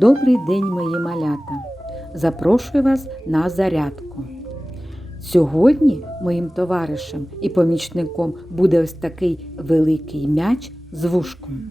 Добрий день, мої малята! Запрошую вас на зарядку. Сьогодні моїм товаришем і помічником буде ось такий великий м'яч з вушком.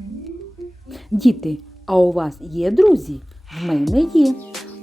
Діти, а у вас є друзі? В мене є.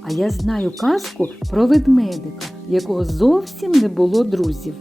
А я знаю казку про ведмедика, в якого зовсім не було друзів.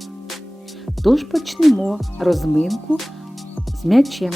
Тож почнемо розминку з м'ячем.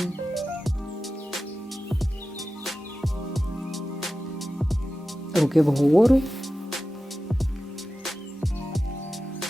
Руки вгору.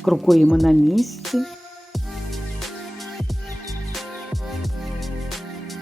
Крокуємо на місці.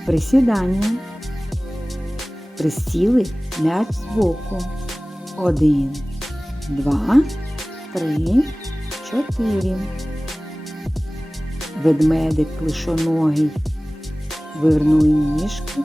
Присідання. Присіли м'яч збоку. Один, два, три, чотири. Ведмедик клишоногий вивернули ніжки,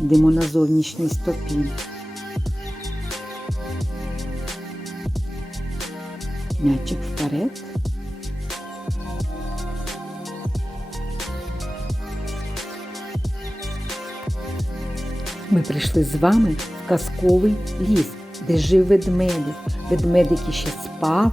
йдемо на зовнішній стопі. М'ячик вперед. Ми прийшли з вами в казковий ліс, де жив ведмедик. Ведмедик іще спав.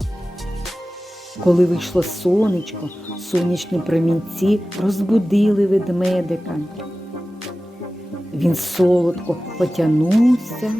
Коли вийшло сонечко, сонячні промінці розбудили ведмедика. Він солодко потягнувся.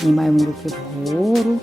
Знімаємо руки вгору.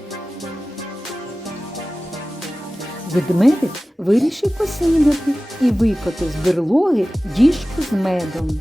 Ведмедик вирішив поснідати і викотив з берлоги діжку з медом.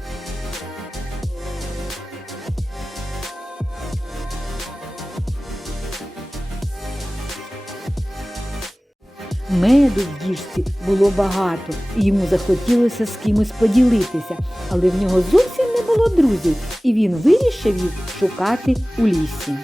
Меду в діжці було багато, і йому захотілося з кимось поділитися, але в нього зовсім не було друзів, і він вирішив їх шукати у лісі.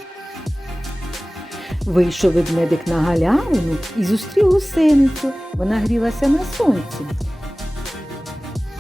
Вийшов ведмедик на галявину і зустрів гусеницю. Вона грілася на сонці.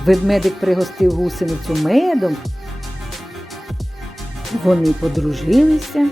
Ведмедик пригостив гусеницю медом. Вони подружилися.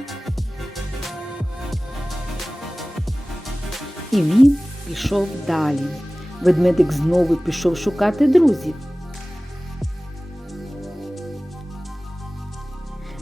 І він пішов далі. Ведмедик знову пішов шукати друзів.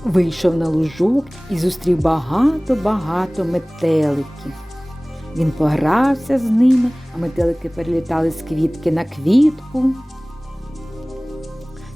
Вийшов на лужок і зустрів багато-багато метеликів. Він погрався з ними, а метелики перелітали з квітки на квітку.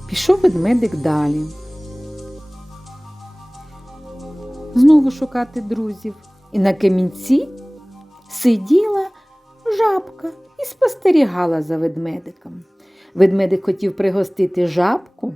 Пішов ведмедик далі. Знову шукати друзів. І на камінці сиділа жабка і спостерігала за ведмедиком. Ведмедик хотів пригостити жабку,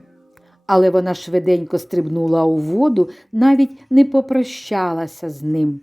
але вона швиденько стрибнула у воду, навіть не попрощалася з ним.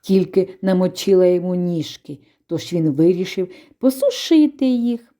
Тільки намочила йому ніжки, тож він вирішив посушити їх.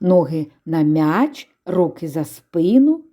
Ноги на м'яч, руки за спину.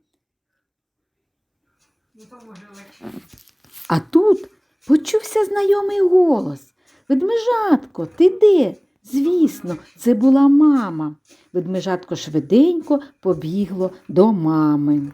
А тут почувся знайомий голос. Ведмежатко, ти де? Звісно, це була мама. Ведмежатко швиденько побігло до мами.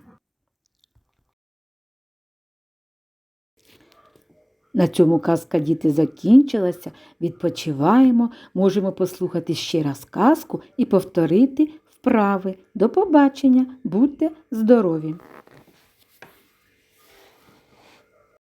На цьому казка діти закінчилася. Відпочиваємо, можемо послухати ще раз казку і повторити вправи. До побачення, будьте здорові!